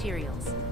materials.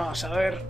Vamos a ver.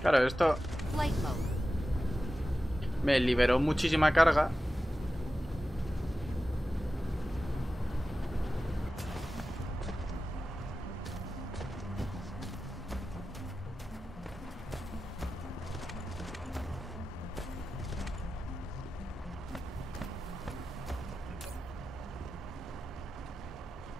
Claro, esto me liberó muchísima carga.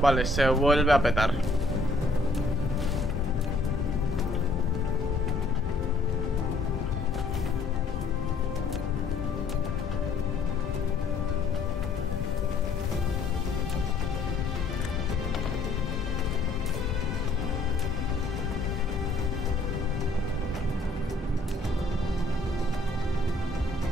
Vale, se vuelve a petar.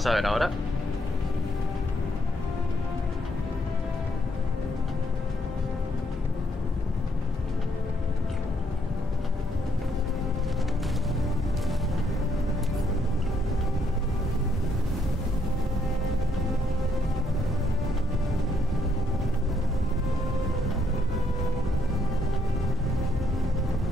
Vamos a ver ahora.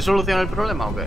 ¿He solucionado el problema o qué?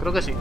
Creo que sí.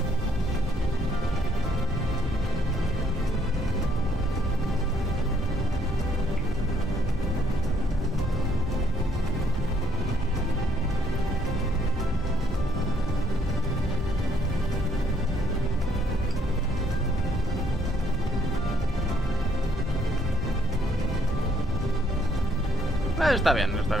Está bien, está bien.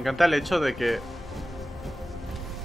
Encanta el hecho de que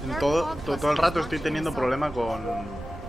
en todo, to- todo el rato estoy teniendo problema con,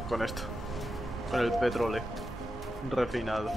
con esto. Con el petróleo refinado.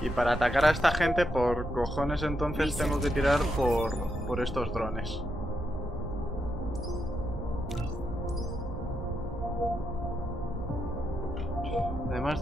Y para atacar a esta gente, por cojones entonces tengo que tirar por, por estos drones.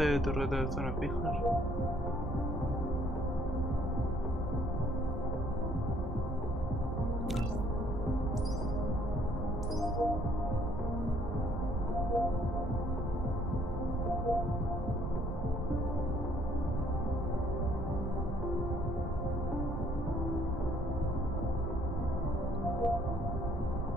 Además de torretas de zonas fijas.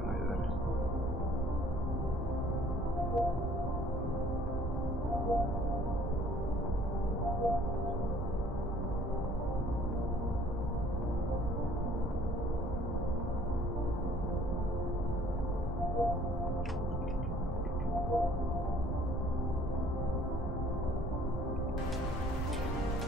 A ver qué pueden ayudar.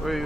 Uy,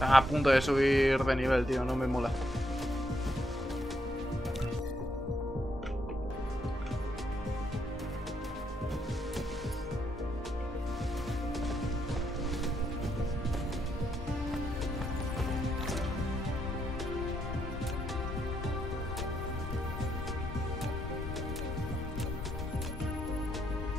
Están a punto de subir de nivel, tío, no me mola.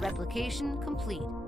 Replication complete.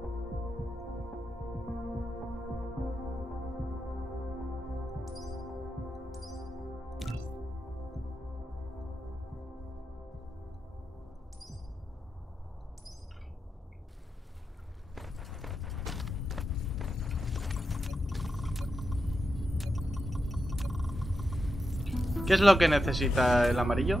¿Qué es lo que necesita el amarillo?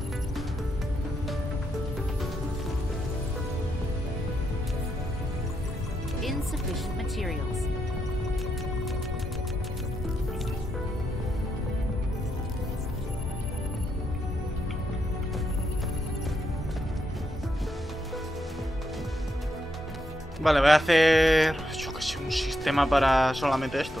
Vale, voy a hacer... Yo que sé, un sistema para solamente esto.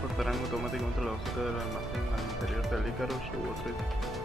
Cortarán automáticamente los objetos del almacén al interior del Icarus u otro.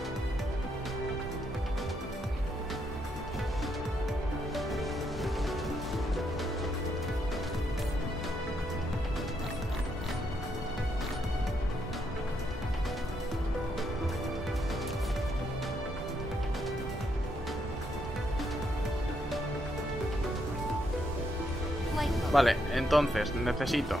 Vale, entonces necesito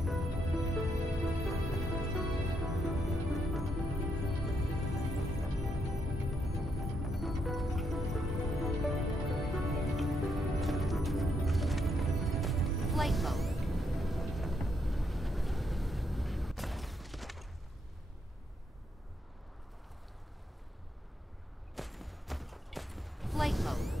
Flight mode.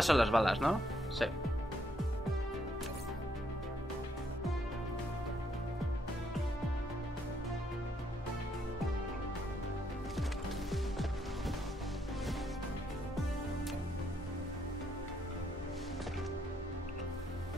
Son las balas, ¿no? Sí.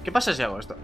¿Qué pasa si hago esto?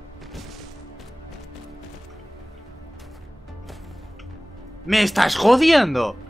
¡Me estás jodiendo!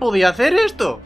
Podía hacer esto?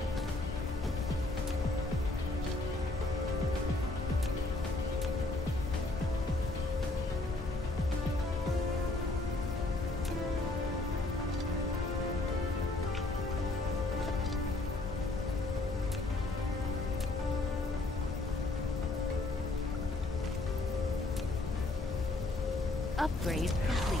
Upgrade complete.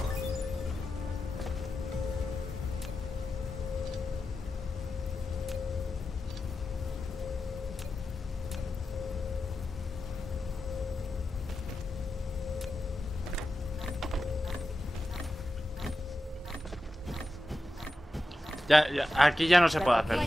Ya, ya, aquí ya no se puede hacer.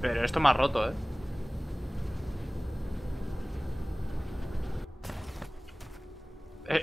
Pero esto me ha roto, ¿eh?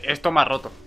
Esto ha roto.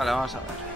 Vale, vamos a ver.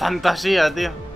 Fantasía, tío.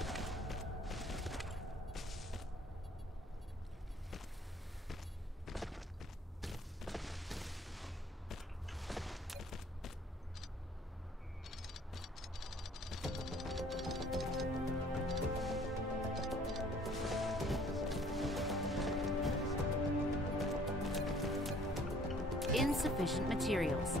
sufficient materials.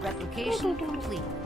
Replication complete.